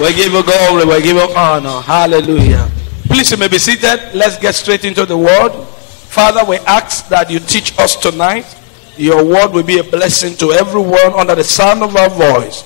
We give you glory, we give you honor. Hallelujah. Please, you may be seated. Let's get straight into the word. Father, we ask that you teach us tonight. Your word will be a blessing to everyone under the sound of our voice.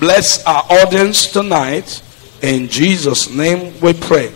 Bless our audience tonight. In Jesus' name we pray.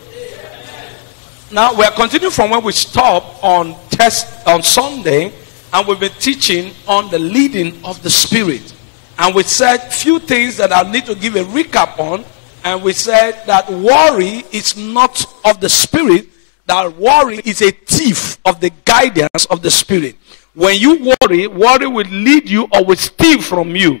Now we are continuing from where we stopped on test on Sunday, and we've been teaching on the leading of the Spirit. And we said few things that I need to give a recap on. And we said that worry is not of the Spirit, that worry is a thief of the guidance of the Spirit. When you worry, worry will lead you or will steal from you.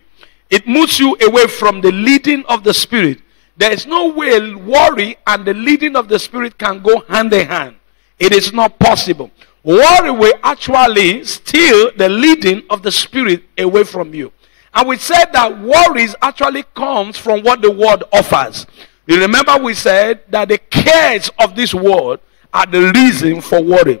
It moves you away from the leading of the Spirit. There is no way worry and the leading of the Spirit can go hand in hand. It is not possible. Worry will actually steal the leading of the Spirit away from you. And we said that worries actually comes from what the world offers. You remember we said that the cares of this world are the reason for worry.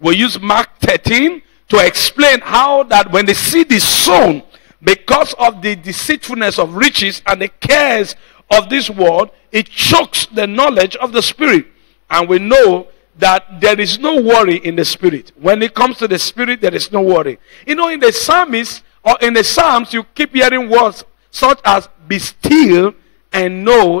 We use Mark 13 to explain how that when the seed is sown, because of the deceitfulness of riches and the cares of this world, it chokes the knowledge of the Spirit. And we know that there is no worry in the Spirit. When it comes to the Spirit, there is no worry. You know, in the psalmist or in the Psalms, you keep hearing words such as, Be still and know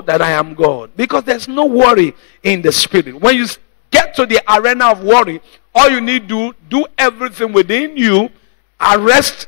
that I am God. Because there's no worry in the Spirit. When you get to the arena of worry, all you need to do, do everything within you, arrest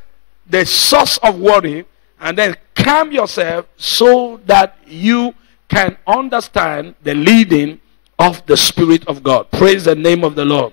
the source of worry, and then calm yourself so that you can understand the leading of the Spirit of God. Praise the name of the Lord.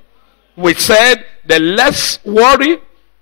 We said the less worry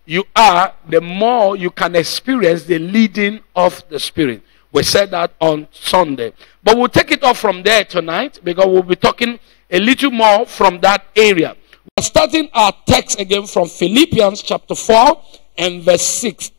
you are, the more you can experience the leading of the Spirit. We said that on Sunday. But we'll take it off from there tonight because we'll be talking a little more from that area. We're starting our text again from Philippians chapter 4 and verse 6.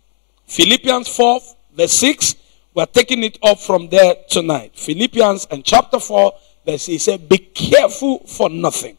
Philippians 4, verse 6. We're taking it up from there tonight. Philippians and chapter 4, verse 6 said, Be careful for nothing,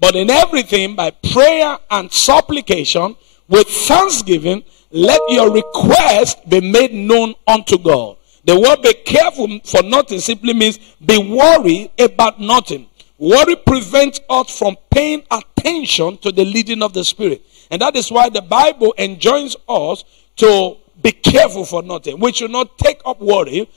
but in everything by prayer and supplication with thanksgiving, let your request be made known unto God. The word be careful for nothing simply means be worried about nothing. Worry prevents us from paying attention to the leading of the Spirit. And that is why the Bible enjoins us to be careful for nothing. We should not take up worry.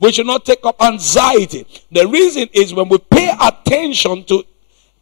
We should not take up anxiety. The reason is when we pay attention to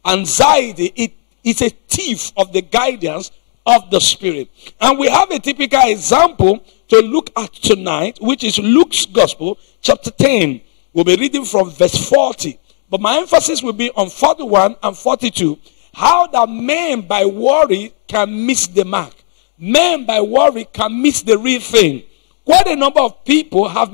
anxiety, it is a thief of the guidance of the Spirit. And we have a typical example to look at tonight, which is Luke's Gospel, chapter 10. We'll be reading from verse 40. But my emphasis will be on 41 and 42. How that men by worry can miss the mark men by worry can miss the real thing. Quite a number of people have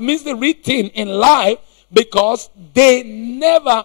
missed the real thing in life because they never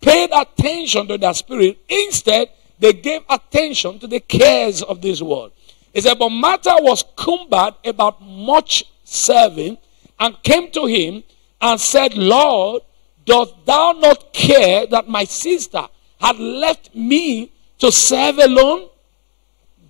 paid attention to their spirit. Instead, they gave attention to the cares of this world. It said, But Martha was cumbered about much serving and came to him and said, Lord, dost thou not care that my sister had left me to serve alone?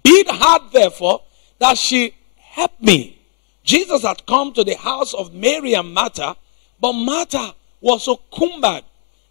Bid her, therefore, that she help me. Jesus had come to the house of Mary and Martha, but Martha was so cumbered.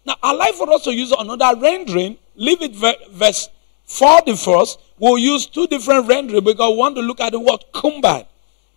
Now, I'd like for us to use another rendering. Leave it verse 40 first. We'll use two different renderings because we want to look at the word cumbered.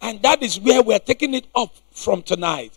And that is where we're taking it up from tonight.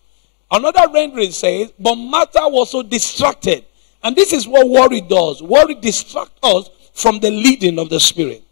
Another rendering says, but Martha was so distracted. And this is what worry does. Worry distracts us from the leading of the Spirit.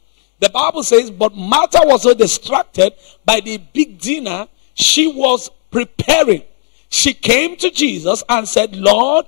The Bible says, but Martha was so distracted by the big dinner she was preparing. She came to Jesus and said, Lord,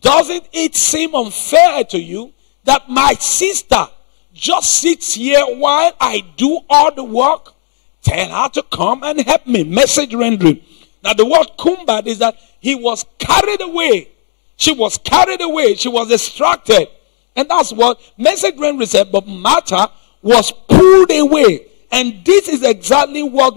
doesn't it seem unfair to you that my sister just sits here while I do all the work? Tell her to come and help me. Message rendering. Now, the word cumbered is that he was carried away. She was carried away. She was distracted. And that's what message rendering said. But Martha was pulled away. And this is exactly what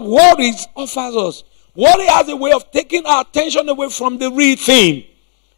worries offers us. Worry has a way of taking our attention away from the real thing.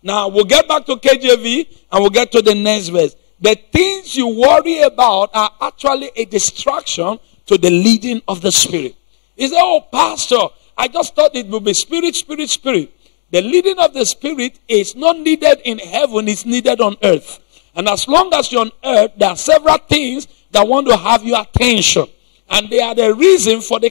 Now, we'll get back to KJV and we'll get to the next verse. The things you worry about are actually a distraction to the leading of the Spirit. He said, Oh, Pastor, I just thought it would be Spirit, Spirit, Spirit. The leading of the Spirit is not needed in heaven, it's needed on earth. And as long as you're on earth, there are several things that want to have your attention. And they are the reason for the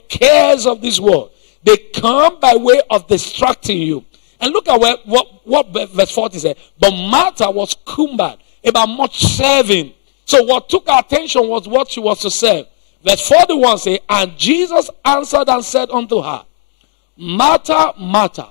cares of this world. They come by way of distracting you. And look at what, what, what verse 40 said. But Martha was cumbered about much serving. So what took her attention was what she was to serve. Verse 41 says, And Jesus answered and said unto her, Martha, Martha,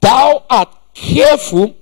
thou art careful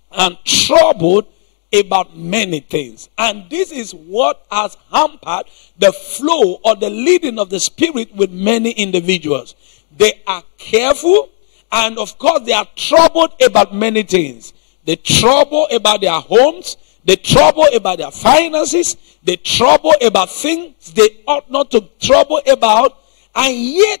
and troubled about many things. And this is what has hampered the flow or the leading of the Spirit with many individuals. They are careful and, of course, they are troubled about many things. They trouble about their homes, they trouble about their finances, they trouble about things they ought not to trouble about, and yet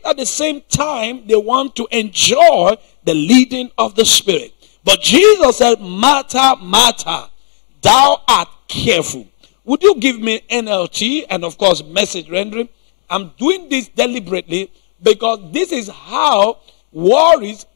at the same time, they want to enjoy the leading of the Spirit. But Jesus said, Martha, Martha, thou art careful. Would you give me NLT and, of course, message rendering? I'm doing this deliberately because this is how worries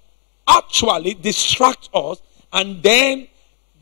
actually distract us and then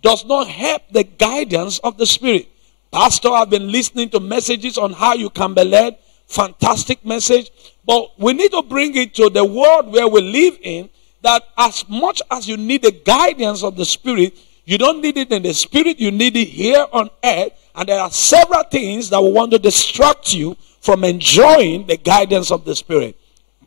does not help the guidance of the Spirit. Pastor, I've been listening to messages on how you can be led. Fantastic message. But we need to bring it to the world where we live in that as much as you need the guidance of the Spirit, you don't need it in the Spirit, you need it here on earth. And there are several things that will want to distract you from enjoying the guidance of the Spirit.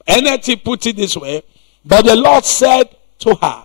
NLT put it this way But the Lord said to her,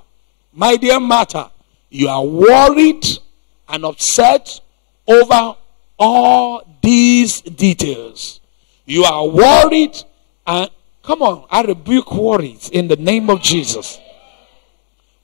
My dear Martha, you are worried and upset over all these details. You are worried and come on, I rebuke worries in the name of Jesus.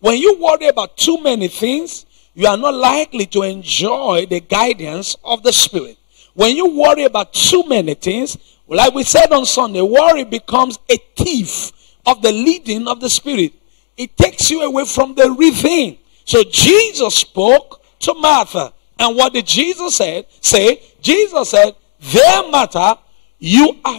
When you worry about too many things, you are not likely to enjoy the guidance of the Spirit. When you worry about too many things, like we said on Sunday, worry becomes a thief of the leading of the Spirit. It takes you away from the thing. So Jesus spoke to Martha. And what did Jesus said? Say, Jesus said, dear Martha, you are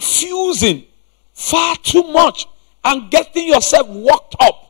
fusing far too much and getting yourself worked up.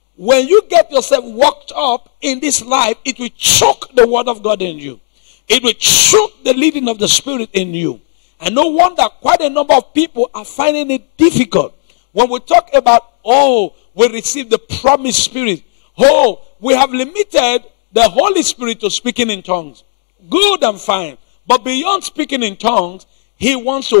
When you get yourself worked up in this life, it will choke the word of God in you. It will choke the leading of the Spirit in you. And no wonder quite a number of people are finding it difficult. When we talk about, oh, we receive the promised Spirit, oh, we have limited the Holy Spirit to speaking in tongues. Good and fine. But beyond speaking in tongues, He wants to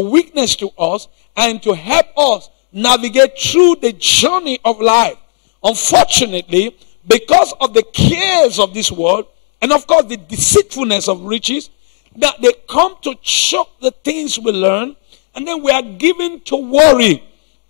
witness to us and to help us navigate through the journey of life. Unfortunately, because of the cares of this world, and of course the deceitfulness of riches, that they come to choke the things we learn, and then we are given to worry.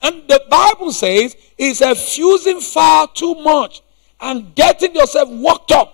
And the Bible says it's a fusing far too much and getting yourself worked up.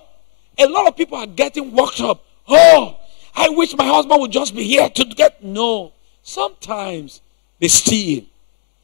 A lot of people are getting worked up. Oh, I wish my husband would just be here to get. No. Sometimes they steal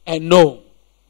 and know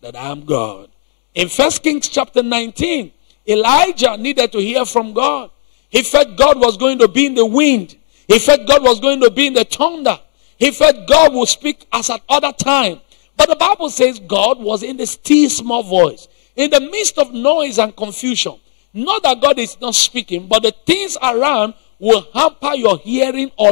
that I'm God. In First Kings chapter 19, Elijah needed to hear from God. He felt God was going to be in the wind. He felt God was going to be in the thunder. He felt God would speak as at other time. But the Bible says God was in the still small voice. In the midst of noise and confusion. Not that God is not speaking, but the things around will hamper your hearing or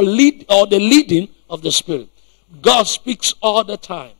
lead or the leading of the Spirit. God speaks all the time.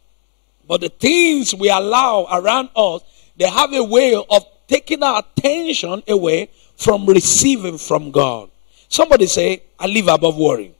But the things we allow around us, they have a way of taking our attention away from receiving from God. Somebody say, I live above worry.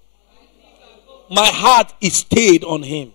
My heart is stayed on him.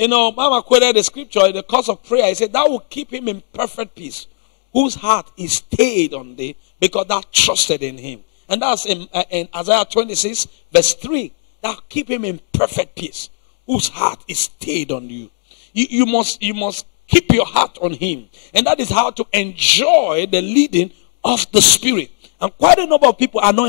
You know, Mama quoted the scripture in the course of prayer. He said, That will keep him in perfect peace, whose heart is stayed on thee, because thou trusted in him. And that's in, uh, in Isaiah 26, verse 3. That keep him in perfect peace, whose heart is stayed on you. You, you, must, you must keep your heart on him. And that is how to enjoy the leading of the Spirit. And quite a number of people are not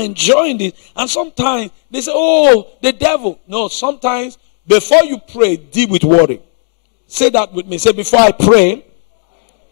enjoying this. And sometimes they say, oh, the devil. No, sometimes before you pray, deal with worry. Say that with me. Say, before I pray,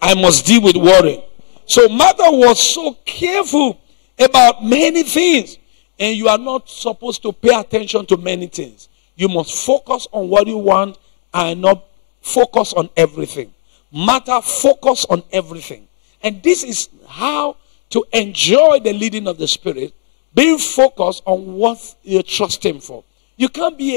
I must deal with worry. So Martha was so careful about many things. And you are not supposed to pay attention to many things. You must focus on what you want and not focus on everything. Martha focus on everything. And this is how to enjoy the leading of the Spirit, being focused on what you trust Him for. You can't be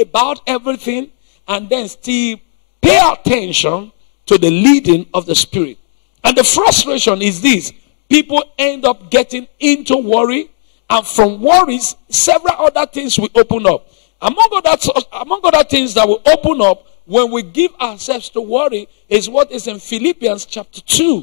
about everything and then still pay attention to the leading of the Spirit. And the frustration is this people end up getting into worry, and from worries, several other things will open up. Among other, among other things that will open up when we give ourselves to worry is what is in Philippians chapter 2,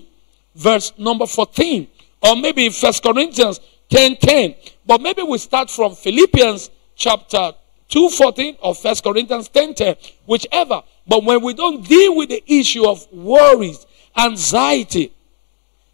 verse number 14. Or maybe 1 Corinthians 10 10. But maybe we start from Philippians chapter 2 14 or 1 Corinthians 10 10, whichever. But when we don't deal with the issue of worries, anxiety,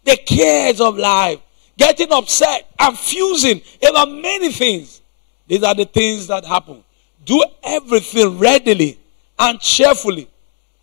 the cares of life, getting upset and fusing about many things, these are the things that happen. Do everything readily and cheerfully.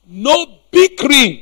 No bickering.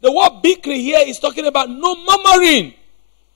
The word bickering here is talking about no murmuring.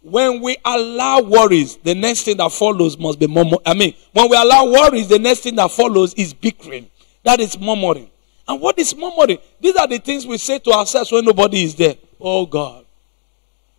When we allow worries, the next thing that follows must be murmuring. I mean, when we allow worries, the next thing that follows is bickering. That is murmuring. And what is murmuring? These are the things we say to ourselves when nobody is there. Oh God.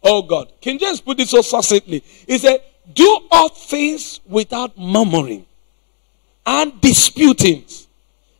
Oh God. King James put it so succinctly. He said, Do all things without murmuring and disputing.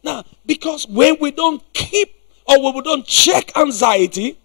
Now, because when we don't keep or when we don't check anxiety,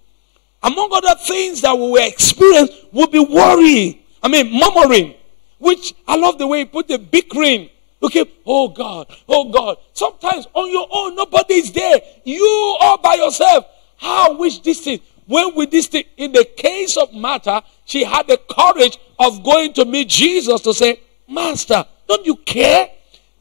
among other things that we will experience will be worrying. I mean, murmuring. Which I love the way he put the bickering. Okay, oh God, oh God. Sometimes on your own, nobody is there. You all by yourself. How wish this thing? When we this thing? In the case of Martha, she had the courage of going to meet Jesus to say, Master, don't you care?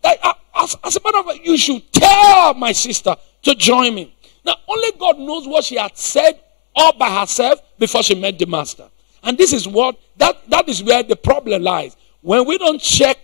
That, uh, as, as a matter of fact, you should tell my sister to join me. Now, only God knows what she had said all by herself before she met the master. And this is what that, that is where the problem lies. When we don't check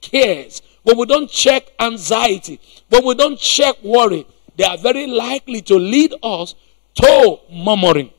cares, when we don't check anxiety, when we don't check worry, they are very likely to lead us to murmuring.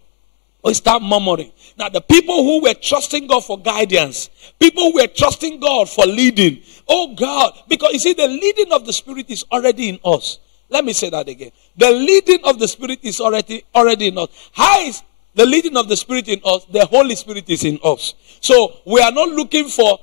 We start murmuring. Now, the people who were trusting God for guidance, people who were trusting God for leading, oh God, because you see, the leading of the Spirit is already in us. Let me say that again. The leading of the Spirit is already already in us. How is the leading of the Spirit in us? The Holy Spirit is in us. So we are not looking for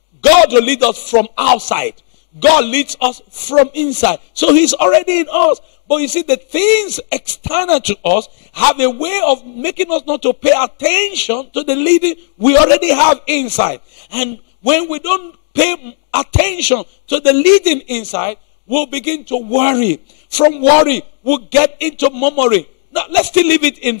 God to lead us from outside. God leads us from inside. So He's already in us. But you see, the things external to us have a way of making us not to pay attention to the leading we already have inside. And when we don't pay attention to the leading inside, we'll begin to worry. From worry, we'll get into murmuring. Now, let's still leave it in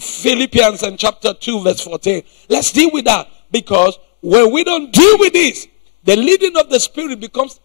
Philippians and chapter 2, verse 14. Let's deal with that because when we don't deal with this, the leading of the Spirit becomes,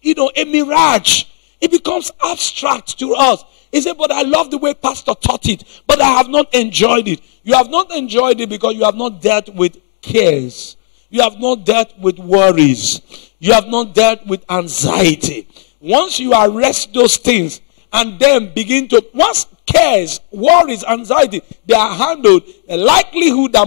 you know, a mirage. It becomes abstract to us. He said, But I love the way Pastor taught it, but I have not enjoyed it. You have not enjoyed it because you have not dealt with cares. You have not dealt with worries. You have not dealt with anxiety. Once you arrest those things and then begin to, once cares, worries, anxiety, they are handled, the likelihood that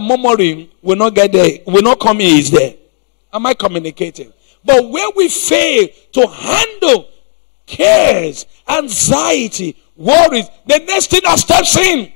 murmuring will not get there, will not come in is there. Am I communicating? But where we fail to handle cares, anxiety, worries, the next thing that steps in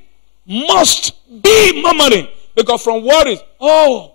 must be murmuring. Because from worries, oh,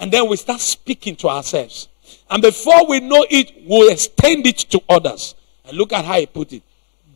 and then we start speaking to ourselves. And before we know it, we'll extend it to others. And look at how he put it.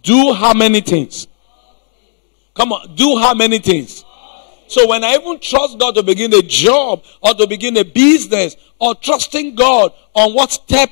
Do how many things? Come on, do how many things? So when I even trust God to begin a job or to begin a business or trusting God on what step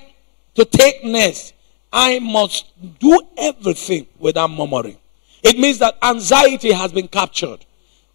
to take next, I must do everything without murmuring. It means that anxiety has been captured.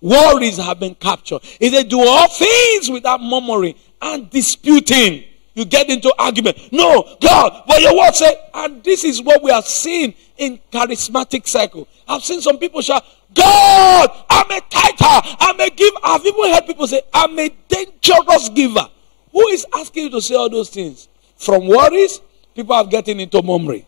Worries have been captured. He said, do all things without murmuring and disputing. You get into argument. No, God, what your word say. And this is what we are seeing in charismatic cycle. I've seen some people shout, God, I'm a tither, I'm a giver. I've even heard people say, I'm a dangerous giver. Who is asking you to say all those things? From worries, people are getting into murmuring.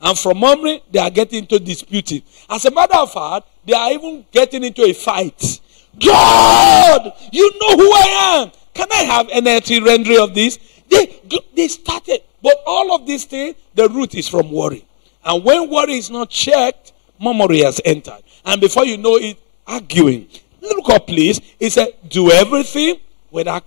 And from murmuring, they are getting into disputing. As a matter of fact, they are even getting into a fight. God, you know who I am. Can I have an NLT rendering of this? They, they started. But all of these things, the root is from worry. And when worry is not checked, murmuring has entered. And before you know it, arguing. Look up, please. He said, Do everything without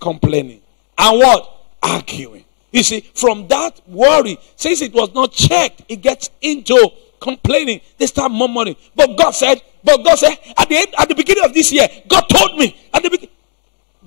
complaining. And what? Arguing. You see, from that worry, since it was not checked, it gets into complaining. They start murmuring. But God said, but God said, at the end, at the beginning of this year, God told me. At the be-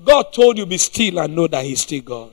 God told you, be still and know that He's still God.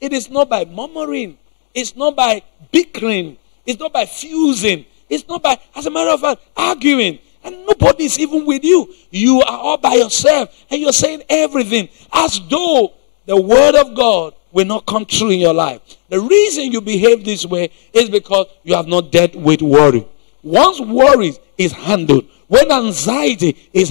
It is not by murmuring. It's not by bickering. It's not by fusing. It's not by, as a matter of fact, arguing. And nobody is even with you. You are all by yourself. And you're saying everything as though the word of God will not come true in your life. The reason you behave this way is because you have not dealt with worry. Once worry is handled, when anxiety is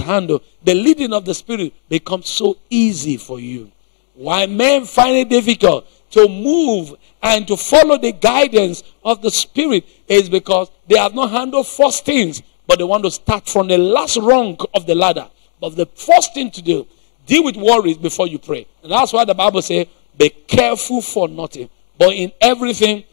handled, the leading of the Spirit becomes so easy for you. Why men find it difficult to move and to follow the guidance of the Spirit is because they have not handled first things, but they want to start from the last rung of the ladder. But the first thing to do, deal with worries before you pray. And that's why the Bible says, be careful for nothing, but in everything,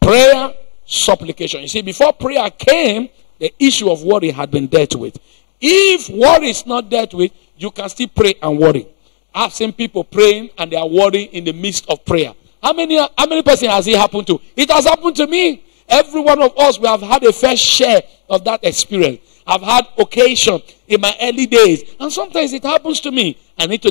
prayer, supplication. You see, before prayer came, the issue of worry had been dealt with. If worry is not dealt with, you can still pray and worry. I've seen people praying and they are worrying in the midst of prayer. How many, how many person has it happened to? It has happened to me. Every one of us, we have had a fair share of that experience. I've had occasion in my early days, and sometimes it happens to me. I need to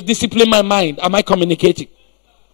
discipline my mind. Am I communicating?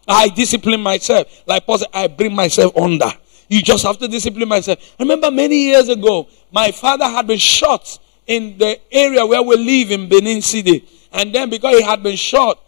I discipline myself. Like Paul said, I bring myself under. You just have to discipline myself. I remember many years ago, my father had been shot in the area where we live in Benin City. And then because he had been shot,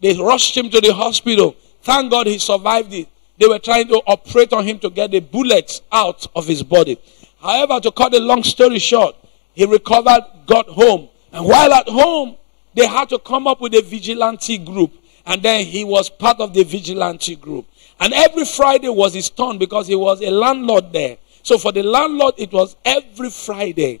they rushed him to the hospital. Thank God he survived it. They were trying to operate on him to get the bullets out of his body. However, to cut a long story short, he recovered, got home. And while at home, they had to come up with a vigilante group. And then he was part of the vigilante group. And every Friday was his turn because he was a landlord there. So for the landlord, it was every Friday.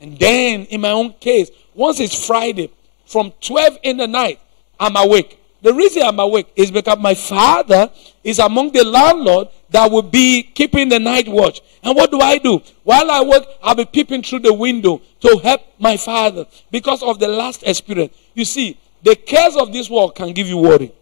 And then in my own case, once it's Friday, from 12 in the night, I'm awake. The reason I'm awake is because my father is among the landlord that will be keeping the night watch. And what do I do? While I work, I'll be peeping through the window to help my father because of the last experience. You see, the cares of this world can give you worry.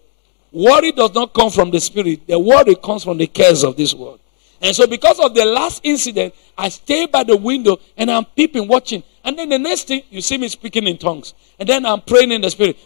Worry does not come from the spirit, the worry comes from the cares of this world. And so, because of the last incident, I stay by the window and I'm peeping, watching. And then the next thing, you see me speaking in tongues. And then I'm praying in the spirit.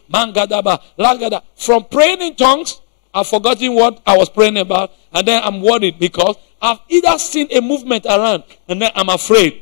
From praying in tongues, I've forgotten what I was praying about. And then I'm worried because I've either seen a movement around and then I'm afraid.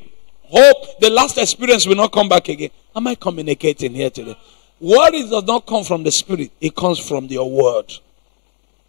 Hope the last experience will not come back again. Am I communicating here today? Worry does not come from the spirit, it comes from your word.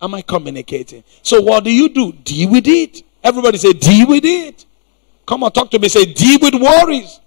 Am I communicating? So, what do you do? Deal with it. Everybody say, deal with it. Come on, talk to me. Say, deal with worries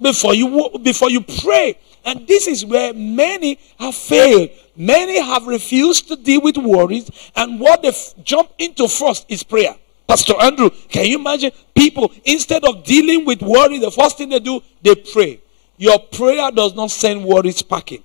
before you before you pray. And this is where many have failed. Many have refused to deal with worries, and what they f- jump into first is prayer. Pastor Andrew, can you imagine people instead of dealing with worry, the first thing they do, they pray. Your prayer does not send worries packing.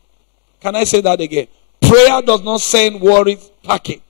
Can I say that again? Prayer does not send worries packing.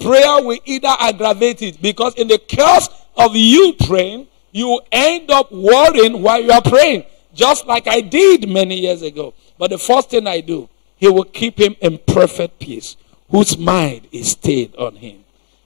Prayer will either aggravate it because in the course of you praying, you end up worrying while you are praying, just like I did many years ago. But the first thing I do, He will keep him in perfect peace, whose mind is stayed on Him.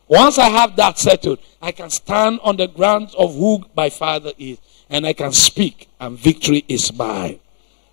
Once I have that settled, I can stand on the grounds of who my Father is and I can speak, and victory is mine.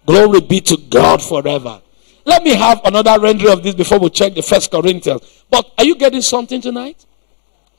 Glory be to God forever. Let me have another rendering of this before we check the first Corinthians. But are you getting something tonight?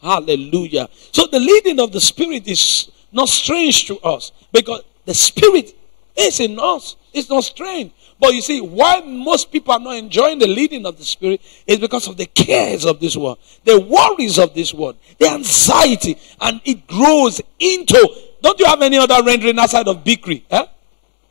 Hallelujah. So the leading of the Spirit is not strange to us because the Spirit is in us. It's not strange. But you see, why most people are not enjoying the leading of the Spirit is because of the cares of this world, the worries of this world, the anxiety, and it grows into don't you have any other rendering outside of Bikri? Eh?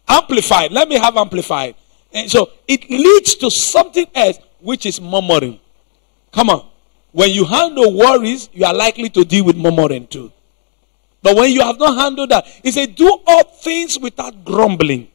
Amplified. Let me have amplified. And so it leads to something else, which is murmuring. Come on. When you handle worries, you are likely to deal with murmuring too. But when you have not handled that, he said, do all things without grumbling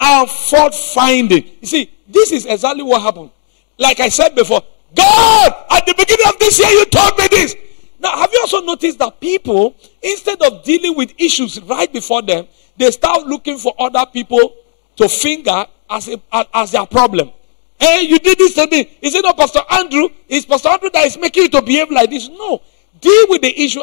and fault finding. You see, this is exactly what happened. Like I said before, God, at the beginning of this year, you told me this. Now, have you also noticed that people, instead of dealing with issues right before them, they start looking for other people to finger as, a, as their problem. Hey, you did this to me. Is it not Pastor Andrew? Is Pastor Andrew that is making you to behave like this? No. Deal with the issue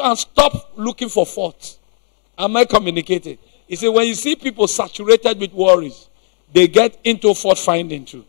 and stop looking for fault. Am I communicating? You see, when you see people saturated with worries, they get into fault finding too.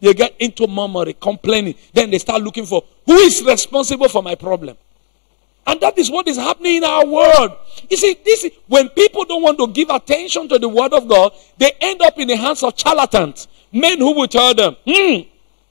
They get into murmuring, complaining. Then they start looking for who is responsible for my problem. And that is what is happening in our world. You see, this is, when people don't want to give attention to the word of God, they end up in the hands of charlatans, men who will tell them, hmm,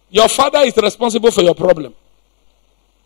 your father is responsible for your problem.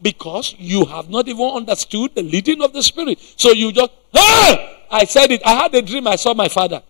Because you have not even understood the leading of the Spirit. So you just, ah! I said it. I had a dream. I saw my father.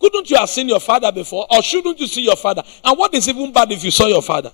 Couldn't you have seen your father before? Or shouldn't you see your father? And what is even bad if you saw your father?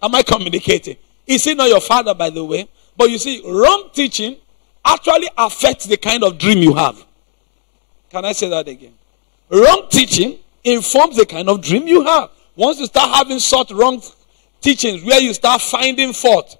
Am I communicating? Is he not your father, by the way? But you see, wrong teaching actually affects the kind of dream you have. Can I say that again? Wrong teaching informs the kind of dream you have. Once you start having such wrong teachings where you start finding fault,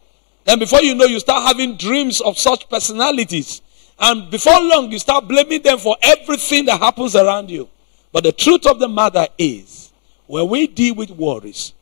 then before you know, you start having dreams of such personalities. And before long, you start blaming them for everything that happens around you. But the truth of the matter is, when we deal with worries,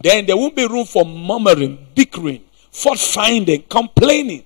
then there won't be room for murmuring, bickering, fault finding, complaining.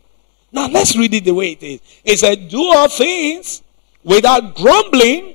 Now let's read it the way it is. It said, Do all things without grumbling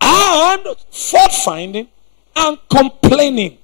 and fault finding and complaining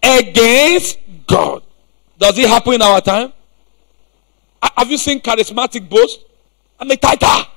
against God. Does it happen in our time? Have you seen charismatic boast? I'm a tighter.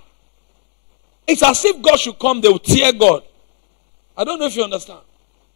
It's as if God should come, they will tear God. I don't know if you understand.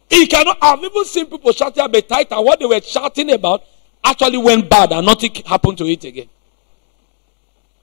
He cannot. I've even seen people shouting about tighter. What they were shouting about actually went bad and nothing happened to it again.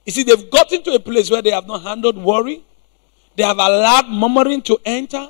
You see, they've gotten to a place where they have not handled worry. They have allowed murmuring to enter.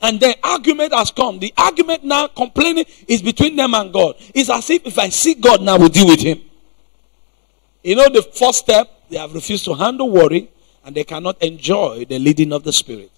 And then argument has come. The argument now, complaining, is between them and God. It's as if if I see God now, we'll deal with him. You know, the first step, they have refused to handle worry and they cannot enjoy the leading of the Spirit.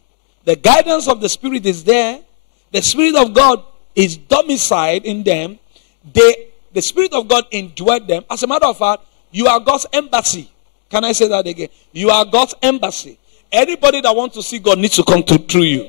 The guidance of the Spirit is there. The Spirit of God is domiciled in them. They, the Spirit of God indwelt them. As a matter of fact, you are God's embassy. Can I say that again? You are God's embassy. Anybody that wants to see God needs to come to, through you.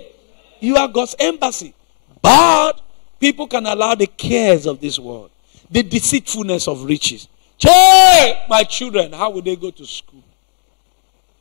You are God's embassy. But people can allow the cares of this world, the deceitfulness of riches. Hey, my children, how will they go to school?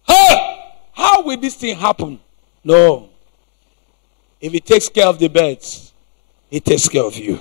Hey, how will this thing happen? No. If he takes care of the birds, he takes care of you.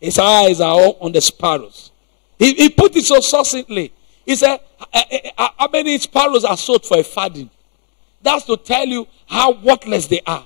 His eyes are all on the sparrows. He, he put it so succinctly. He said, uh, uh, uh, How many sparrows are sold for a farthing? That's to tell you how worthless they are.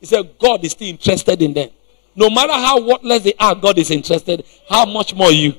He said, God is still interested in them. No matter how worthless they are, God is interested. How much more you,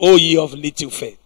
O ye of little faith?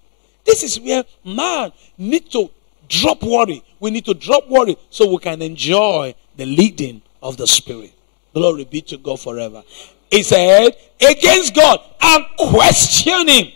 This is where man need to drop worry. We need to drop worry so we can enjoy the leading of the Spirit. Glory be to God forever. He said, against God and questioning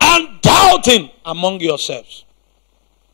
and doubting among yourselves.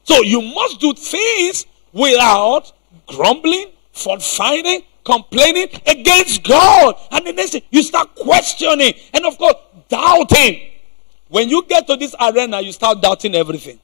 So you must do things without grumbling, fault finding, complaining against God. And the next thing, you start questioning and, of course, doubting. When you get to this arena, you start doubting everything.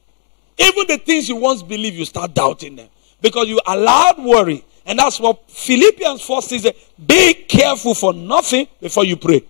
Even the things you once believed, you start doubting them. Because you allowed worry. And that's what Philippians 4 says. Eh, be careful for nothing before you pray.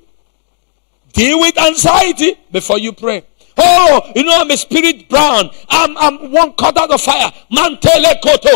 Deal with anxiety before you pray. Oh, you know, I'm a spirit brown. I'm, I'm one cut out of fire. Mantele koto.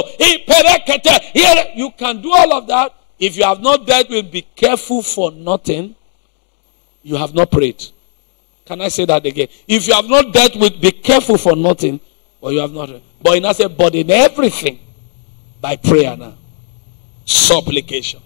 You can do all of that. If you have not dealt with be careful for nothing, you have not prayed. Can I say that again? If you have not dealt with be careful for nothing, but you have not. But now said, but in everything, by prayer now, supplication,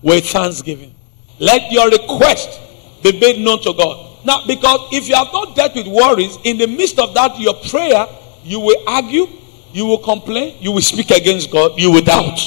with thanksgiving, let your request be made known to God. Now, because if you have not dealt with worries, in the midst of that, your prayer, you will argue, you will complain, you will speak against God, you will doubt.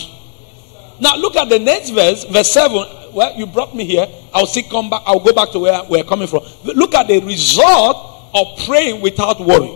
Now, look at the next verse, verse 7. Well, you brought me here. I'll see come back. I'll go back to where we're coming from. Look at the result of praying without worry.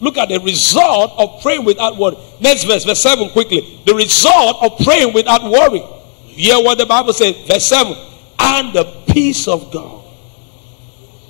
Look at the result of praying without worry. Next verse, verse 7, quickly. The result of praying without worry. Hear what the Bible says, verse 7. And the peace of God.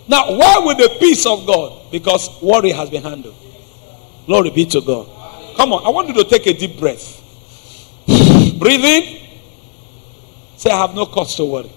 Now, why would the peace of God? Because worry has been handled. Glory be to God. Come on, I want you to take a deep breath. Breathe in. Say, I have no cause to worry.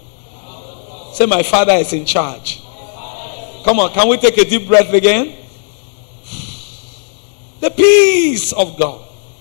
Say, my father is in charge. Come on, can we take a deep breath again? The peace of God,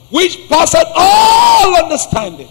which passeth all understanding,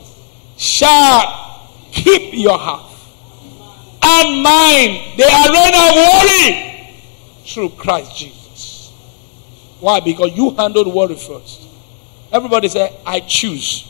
shall keep your heart and mind the arena of worry through Christ Jesus. Why? Because you handled worry first. Everybody say, I choose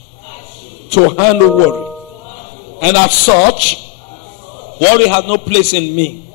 to handle worry. And as such, worry has no place in me.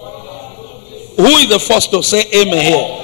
Who is the first to say amen here?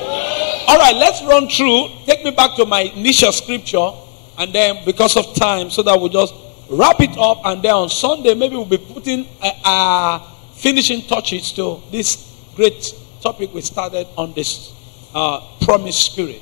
All right, let's run through. Take me back to my initial scripture, and then because of time, so that we just wrap it up, and then on Sunday maybe we'll be putting a, a finishing touches to this great topic we started on this uh, promised spirit.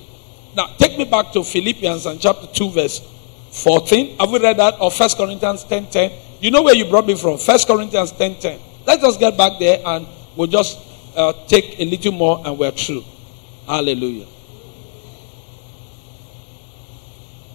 Now, take me back to Philippians and chapter 2, verse 14. Have we read that? Or 1 Corinthians 10 10? You know where you brought me from? 1 Corinthians 10 10. Let's just get back there and we'll just uh, take a little more and we're through. Hallelujah.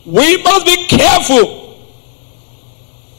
We must be careful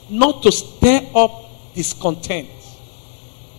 not to stir up discontent.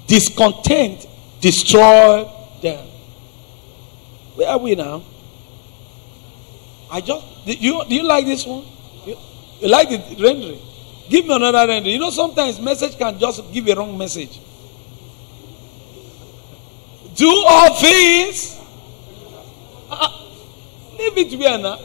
Discontent destroy them. Where are we now? I just do you do you like this one? You, you like the rendering? Give me another rendering. You know sometimes message can just give a wrong message. Do all things. Uh, leave it where now.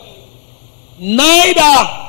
Neither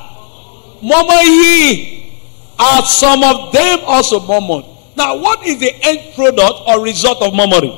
murmur ye, as some of them also murmured. Now, what is the end product or result of murmuring?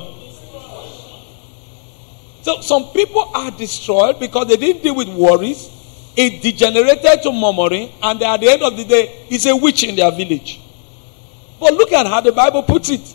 So, some people are destroyed because they didn't deal with worries. It degenerated to murmuring, and at the end of the day, it's a witch in their village. But look at how the Bible puts it.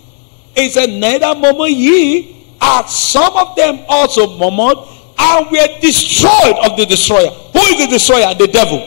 It said, Neither murmur ye, as some of them also murmured, and were destroyed of the destroyer. Who is the destroyer? The devil.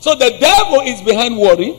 So the devil is behind worry.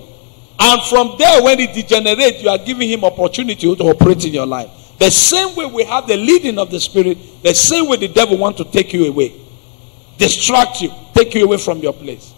And from there, when it degenerates, you are giving him opportunity to operate in your life. The same way we have the leading of the Spirit, the same way the devil wants to take you away, distract you, take you away from your place.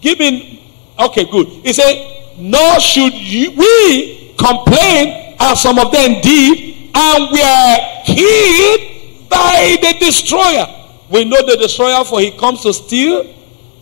Give me, okay, good. He said, Nor should you, we complain as some of them did, and we are killed by the destroyer. We know the destroyer, for he comes to steal,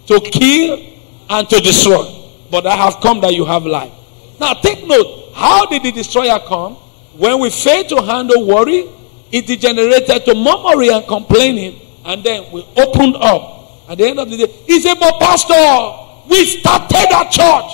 to kill, and to destroy but I have come that you have life. Now take note. How did the destroyer come? When we fail to handle worry, it degenerated to murmuring and complaining, and then we opened up. At the end of the day, he said, But Pastor, we started that church.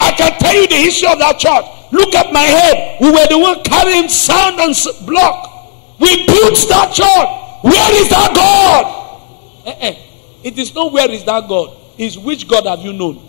I can tell you the history of that church. Look at my head. We were the one carrying sand and block. We built that church. Where is that God? Eh-eh. It is not where is that God. It's which God have you known?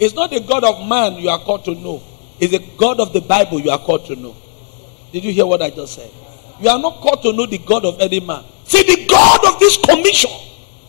It's not the God of man you are called to know. It's the God of the Bible you are called to know. Did you hear what I just said? You are not called to know the God of any man. See, the God of this commission.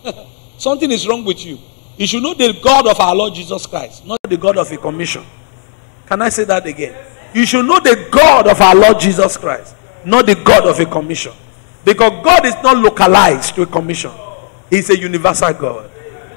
Something is wrong with you. You should know the God of our Lord Jesus Christ, not the God of a commission. Can I say that again? You should know the God of our Lord Jesus Christ, not the God of a commission. Because God is not localized to a commission, He's a universal God.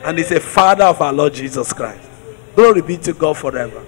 And He's a Father of our Lord Jesus Christ. Glory be to God forever.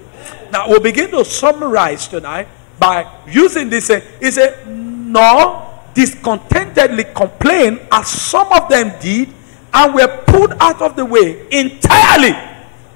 Now we'll begin to summarize tonight by using this. Uh, he said, "No, discontentedly complain as some of them did, and were put out of the way entirely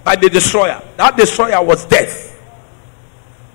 by the destroyer. That destroyer was death.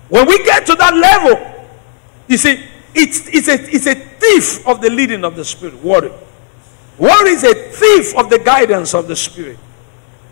When we get to that level, you see, it's, it's, a, it's a thief of the leading of the Spirit. Worry. Worry is a thief of the guidance of the Spirit.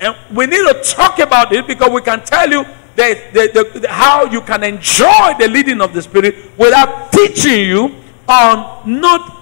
And we need to talk about it because we can tell you the, how you can enjoy the leading of the Spirit without teaching you on not,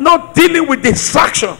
not dealing with distraction.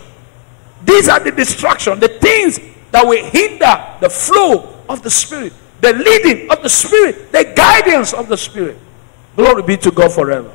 These are the distraction, the things that will hinder the flow of the Spirit, the leading of the Spirit, the guidance of the Spirit. Glory be to God forever.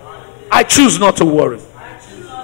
I choose not to worry.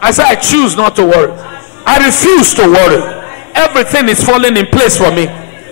I say, I choose not to worry. I refuse to worry. Everything is falling in place for me.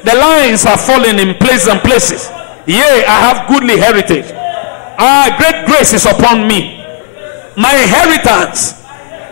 The lines are falling in place and places. Yea, I have goodly heritage. Ah, great grace is upon me. My inheritance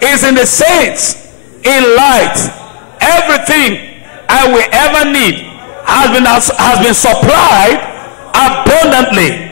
is in the saints, in light. Everything I will ever need has been, has has been supplied abundantly.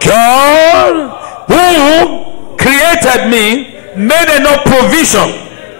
God, who created me, made enough provision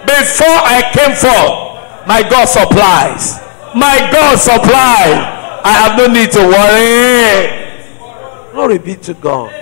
before I came forth. My God supplies. My God supplies. I have no need to worry. Glory be to God.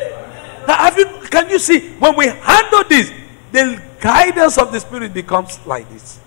Now, have you, can you see when we handle this, the guidance of the Spirit becomes like this.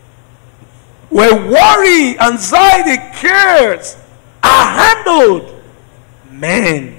Where worry, anxiety, cares are handled, man.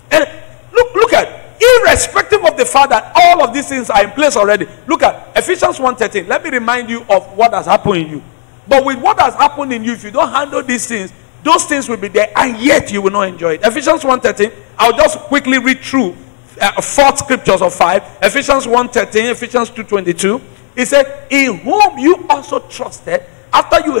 And look, look at irrespective of the fact that all of these things are in place already. Look at Ephesians 1:13. Let me remind you of what has happened in you. But with what has happened in you, if you don't handle these things, those things will be there, and yet you will not enjoy it. Ephesians 1:13. I'll just quickly read through uh, four scriptures of five. Ephesians 1:13, Ephesians 2:22. He said, "In whom you also trusted, after you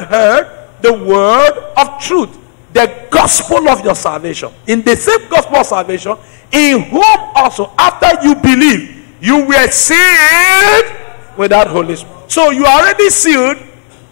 heard the word of truth, the gospel of your salvation. In the same gospel of salvation, in whom also, after you believe, you were sealed with that Holy Spirit. So you are already sealed,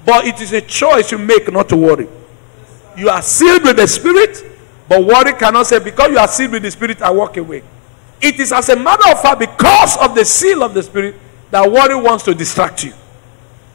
but it is a choice you make not to worry. You are sealed with the Spirit, but worry cannot say, because you are sealed with the Spirit, I walk away. It is as a matter of fact, because of the seal of the Spirit, that worry wants to distract you.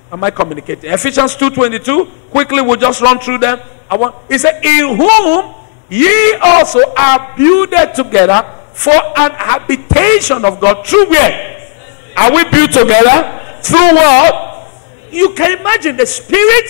Am I communicating? Ephesians 2.22, quickly we'll just run through them. I want, he said, in whom ye also are builded together for an habitation of God. Through where? Are we built together? Through what? You can imagine the spirit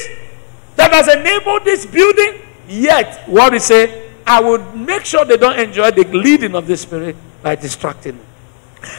that has enabled this building. Yet, what he say? I will make sure they don't enjoy the leading of the spirit by distracting.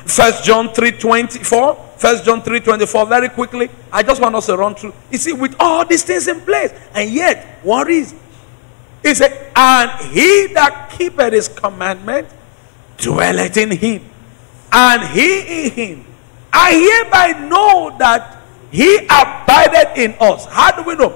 First John 3 24. First John 3 24. Very quickly. I just want us to run through. You see, with all these things in place, and yet, is? He said, And he that keepeth his commandment dwelleth in him, and he in him. I hereby know that he abideth in us. How do we know?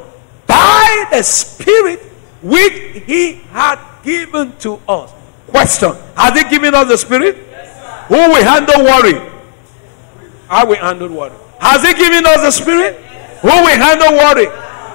By the Spirit which he had given to us. Question Has he given us the Spirit? Who will handle worry? I will handle worry. Has He given us the Spirit? Who will handle worry?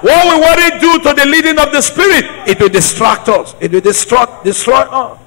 What will worry do to the leading of the Spirit? It will distract us. It will distract, destroy us.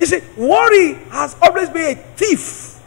You see, worry has always been a thief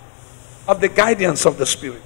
of the guidance of the Spirit.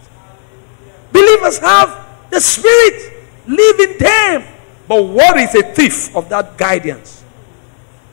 Believers have the Spirit live in them, but worry is a thief of that guidance.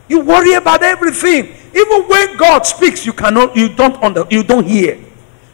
You worry about everything. Even when God speaks, you cannot, you don't under, you don't hear.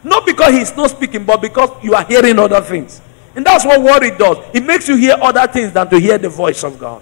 Not because He's not speaking, but because you are hearing other things. And that's what worry does. It makes you hear other things than to hear the voice of God.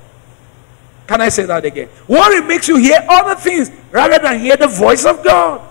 Can I say that again? Worry makes you hear other things rather than hear the voice of God.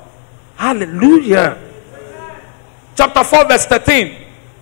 Hallelujah. Chapter 4, verse 13.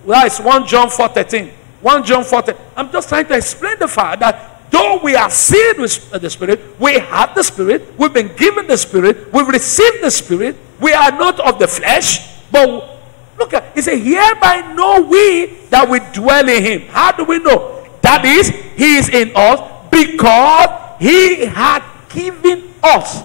Well, it's 1 John 4 13. 1 John 4 13. I'm just trying to explain the fact that Though we are sealed with the Spirit, we have the Spirit, we've been given the Spirit, we've received the Spirit, we are not of the flesh, but look at he said, Hereby know we that we dwell in him. How do we know? That is, he is in us because he had given us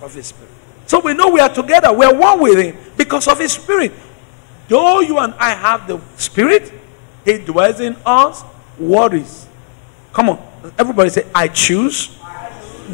of his spirit. So we know we are together, we are one with him because of his spirit. Though you and I have the spirit, he dwells in us, worries. Come on. Everybody say, I choose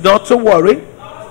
not to worry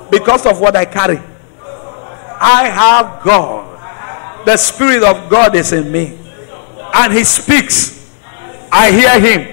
because of what I carry. I have God. The Spirit of God is in me. And He speaks. I hear Him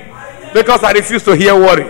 because I refuse to hear worry.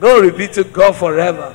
Glory be to God forever.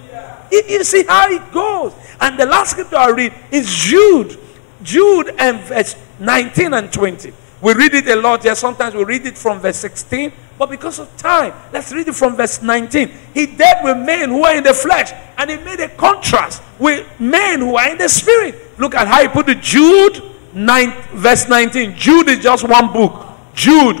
You see how it goes. And the last scripture I read is Jude. Jude and verse 19 and 20. We read it a lot here. Sometimes we read it from verse 16. But because of time, let's read it from verse 19. He dealt with men who are in the flesh, and he made a contrast with men who are in the spirit. Look at how he put it. Jude 9, verse 19. Jude is just one book. Jude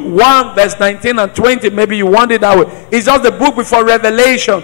1, verse 19 and 20. Maybe you want it that way. It's just the book before Revelation.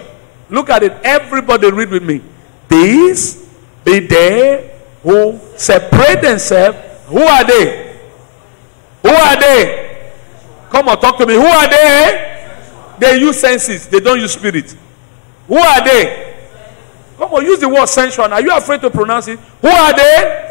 Look at it. Everybody read with me. These be they who separate themselves. Who are they? Who are they? Come on, talk to me. Who are they? They use senses, they don't use spirit. Who are they? Come on, use the word sensual. Are you afraid to pronounce it? Who are they?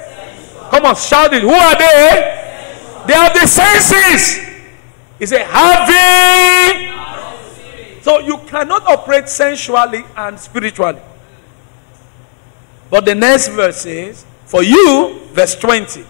Come on, shout it. Who are they? They are the senses. He said, having So you cannot operate sensually and spiritually. But the next verse says, For you, verse 20.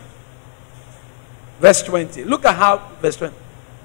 Verse 20. Look at how, verse 20.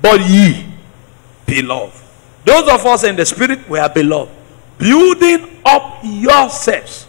But ye, beloved. Those of us in the spirit, we are beloved. Building up yourselves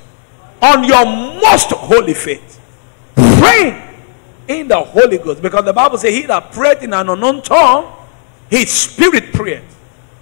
on your most holy faith. Praying in the Holy Ghost. Because the Bible says, He that prayed in an unknown tongue, his spirit prayed.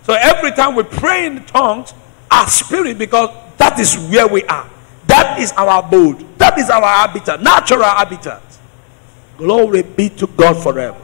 So every time we pray in tongues, our spirit, because that is where we are. That is our abode. That is our habitat, natural habitat. Glory be to God forever.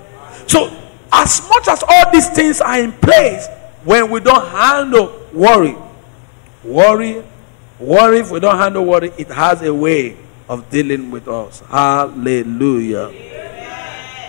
So, as much as all these things are in place, when we don't handle worry, worry, worry, if we don't handle worry, it has a way of dealing with us. Hallelujah.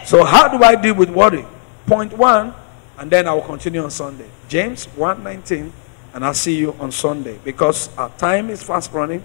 So, how do I deal with worry? Point one, and then I will continue on Sunday. James 1:19, and I'll see you on Sunday because our time is fast running.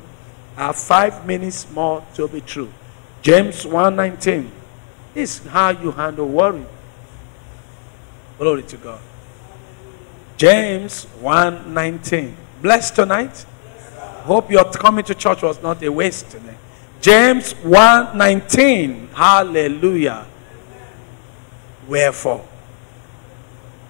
I have five minutes more to be true. James 1:19 is how you handle worry. Glory to God. James 1:19. Blessed tonight. Hope your coming to church was not a waste tonight. James 1:19. Hallelujah. Wherefore,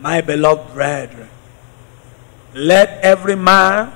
my beloved brethren, let every man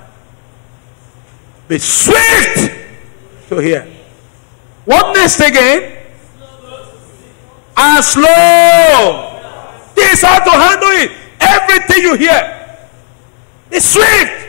be swift to hear. What next again? And slow. This is how to handle it. Everything you hear is swift,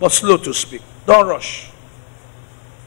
but slow to speak. Don't rush.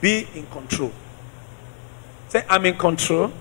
Be in control. Say, I'm in control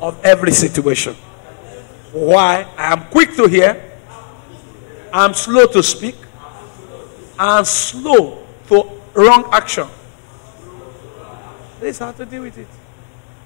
of every situation. Why? I am quick to hear, I'm slow to speak, I'm slow to wrong action. This is how to deal with it.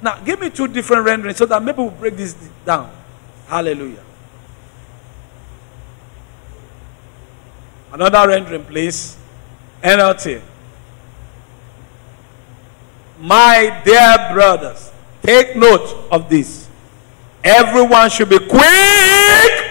Now, give me two different renderings so that maybe we'll break this down. Hallelujah. Another rendering, please. NLT. My dear brothers, take note of this. Everyone should be quick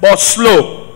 but slow.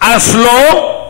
And slow.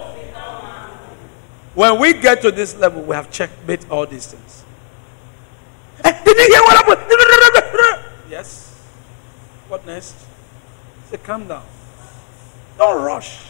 When we get to this level, we have checkmate all these things. Eh, did you hear what happened? Yes. What next? Say, calm down. Don't rush.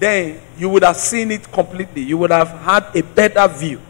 Then you would have seen it completely. You would have had a better view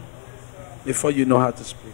before you know how to speak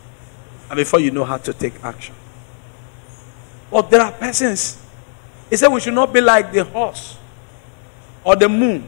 and before you know how to take action. But there are persons, he said we should not be like the horse or the moon.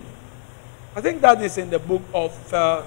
I think that is in the book of uh,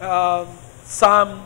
uh, Psalm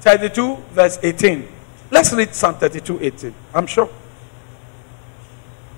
32, verse 18. Let's read Psalm 32, 18. I'm sure.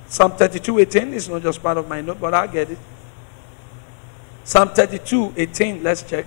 Psalm 32, 18 is not just part of my note, but I get it. Psalm 32, 18. Let's check.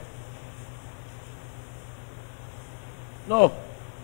No,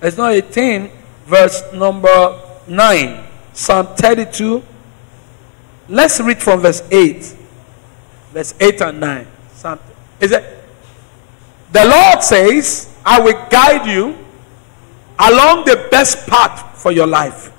it's not 18, verse number 9. Psalm 32. Let's read from verse 8. Verse 8 and 9. Psalm, is it? The Lord says, I will guide you along the best path for your life.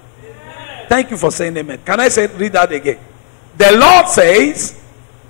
Thank you for saying amen. Can I say read that again? The Lord says,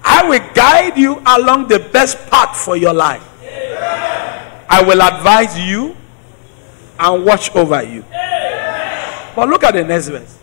I will guide you along the best path for your life. I will advise you and watch over you. But look at the next verse.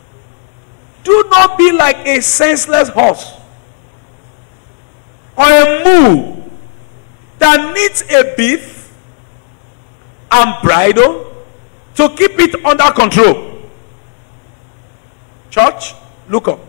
Do not be like a senseless horse or a mule that needs a beef and bridle to keep it under control. Church, look up.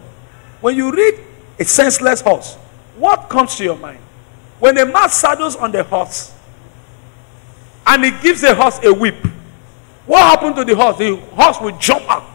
When you read a senseless horse, what comes to your mind? When a man saddles on the horse and he gives the horse a whip, what happened to the horse? The horse will jump up.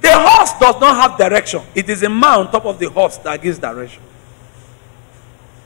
The horse does not have direction. It is a man on top of the horse that gives direction.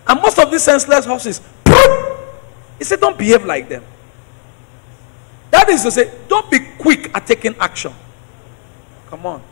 And most of these senseless horses, he said, don't behave like them. That is to say, don't be quick at taking action. Come on.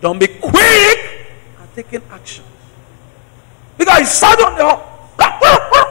Don't be quick at taking action. Because he sat on the horse.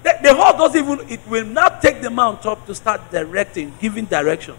The, the horse doesn't even, it will not take the man on top to start directing, giving direction.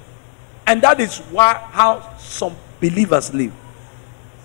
And that is why how some believers live.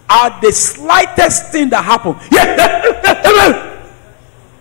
At the slightest thing that happens, yeah,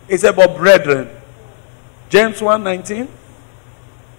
it's about brethren. James 1:19.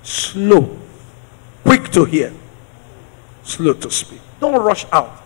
Slow, quick to hear, slow to speak. Don't rush out.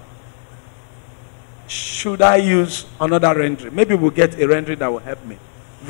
Should I use another rendering? Maybe we'll get a rendering that will help me.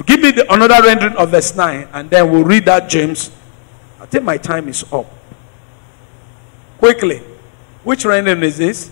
Give me the, another rendering of verse 9, and then we'll read that, James. I think my time is up. Quickly. Which rendering is this?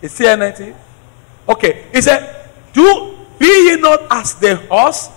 Is CN90? Okay. He said, Do be ye not as the horse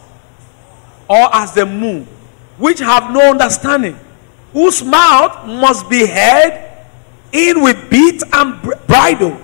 or as the moon, which have no understanding, whose mouth must be held in with bit and bridle,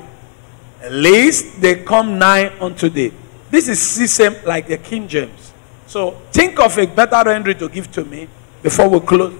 lest they come nigh unto thee. This is system like the King James. So think of a better rendering to give to me before we close.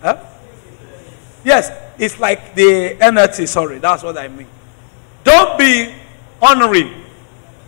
Huh? Yes, it's like the NLT, sorry, that's what I mean. Don't be honoring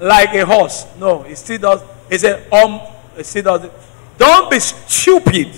like a horse. No, it still does. It's a um, it still does. It. Don't be stupid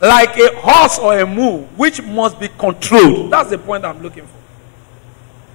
like a horse or a mule, which must be controlled. That's the point I'm looking for.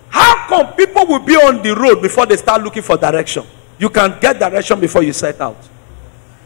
How come people will be on the road before they start looking for direction? You can get direction before you set out.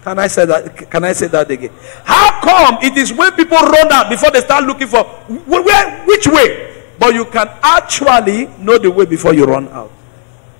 Can I say that? Can I say that again? How come it is when people run out before they start looking for where, which way? But you can actually know the way before you run out.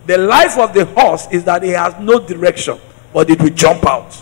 The life of the horse is that it has no direction, but it will jump out.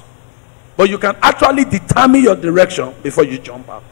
But you can actually determine your direction before you jump out.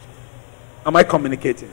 Am I communicating?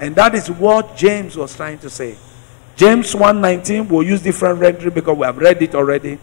And that is what James was trying to say. James 1:19 we'll use different rendering because we have read it already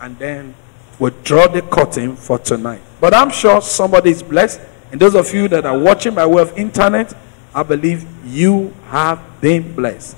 and then we'll draw the curtain for tonight. But I'm sure somebody is blessed and those of you that are watching by way of internet I believe you have been blessed.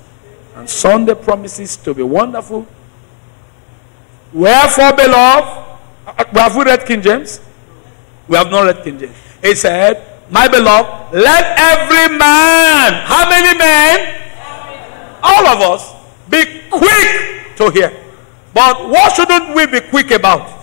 And Sunday promises to be wonderful. Wherefore, beloved, have we read King James? We have not read King James. He said, My beloved, let every man, how many men? All of us be quick to hear. But what shouldn't we be quick about?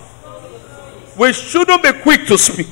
We shouldn't be quick to speak.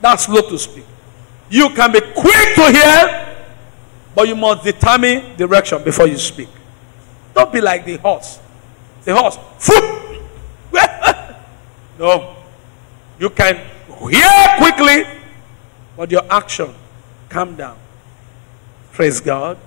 That's slow to speak. You can be quick to hear, but you must determine direction before you speak. Don't be like the horse. The horse, foot. no. You can hear quickly, but your action, calm down. Praise God.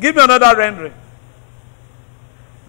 Give me another rendering.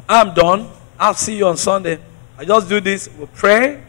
I'm done. I'll see you on Sunday. I just do this. We'll pray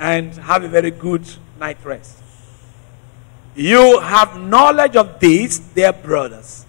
and have a very good night rest. You have knowledge of this, dear brothers.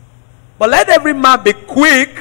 But let every man be quick.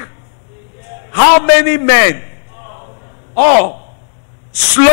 How many men? All. Slow.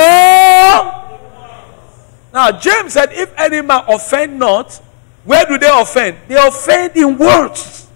Now, James said, If any man offend not, where do they offend? They offend in words.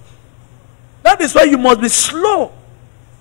That is why you must be slow.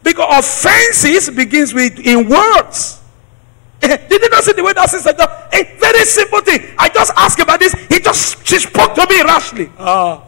Because offenses begins with in words. Did you not see the way that sister just a very simple thing? I just asked about this. He just she spoke to me rashly. Ah.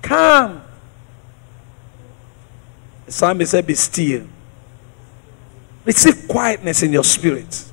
Calm. The psalmist said, Be still. Receive quietness in your spirit.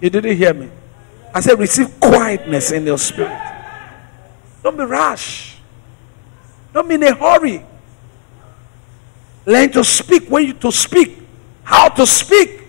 You didn't hear me. I said, receive quietness in your spirit. Don't be rash. Don't be in a hurry. Learn to speak when you to speak. How to speak.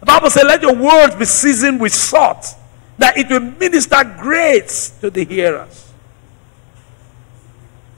The Bible says, let your words be seasoned with salt, that it will minister grace to the hearers.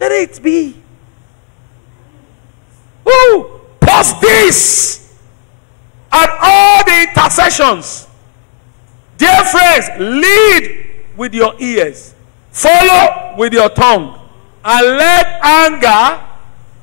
Let it be. Who Pause this and all the intercessions. Dear friends, lead with your ears, follow with your tongue, and let anger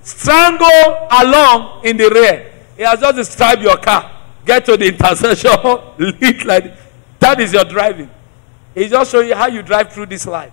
strangle along in the rear. He has just described your car. Get to the intersection, lead like that is your driving. He's just showing you how you drive through this life.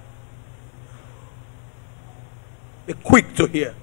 Be quick to hear.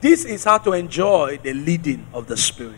This is how to enjoy the leading of the Spirit.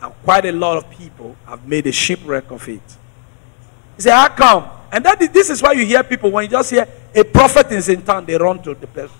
And quite a lot of people have made a shipwreck of it. You say, How come? And that is, this is why you hear people, when you just hear a prophet is in town, they run to the person.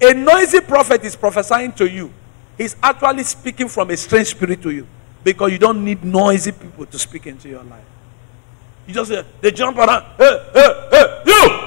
A noisy prophet is prophesying to you. He's actually speaking from a strange spirit to you because you don't need noisy people to speak into your life. You just say, they jump around. Hey, hey, hey, you!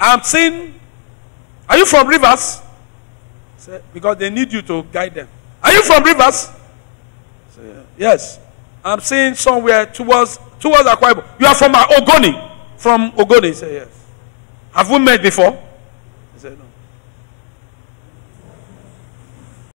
I'm seeing. Are you from Rivers? Because they need you to guide them. Are you from Rivers? Say, yes. I'm seeing somewhere towards towards Akwa Ibom. You are from uh, Ogoni. From Ogoni. Say yes. Have we met before?